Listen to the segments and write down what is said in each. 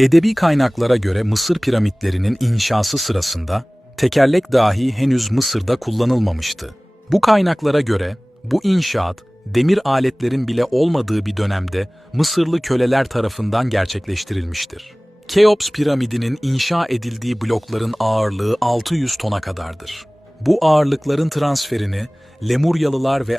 Edebi kaynaklara göre Mısır piramitlerinin inşası sırasında tekerlek dahi henüz Mısır'da kullanılmamıştı. Bu kaynaklara göre bu inşaat demir aletlerin bile olmadığı bir dönemde Mısırlı köleler tarafından gerçekleştirilmiştir. Keops piramidinin inşa edildiği blokların ağırlığı 600 tona kadardır. Bu ağırlıkların transferini Lemuryalılar ve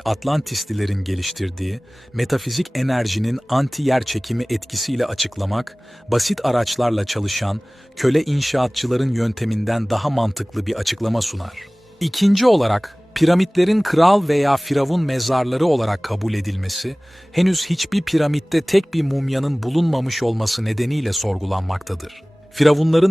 Atlantislilerin geliştirdiği metafizik enerjinin anti-yer çekimi etkisiyle açıklamak, basit araçlarla çalışan köle inşaatçıların yönteminden daha mantıklı bir açıklama sunar. İkinci olarak, piramitlerin kral veya firavun mezarları olarak kabul edilmesi, henüz hiçbir piramitte tek bir mumyanın bulunmamış olması nedeniyle sorgulanmaktadır. Firavunların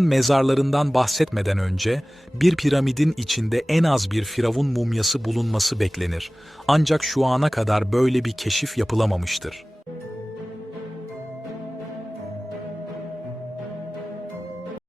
mezarlarından bahsetmeden önce bir piramidin içinde en az bir firavun mumyası bulunması beklenir. Ancak şu ana kadar böyle bir keşif yapılamamıştır.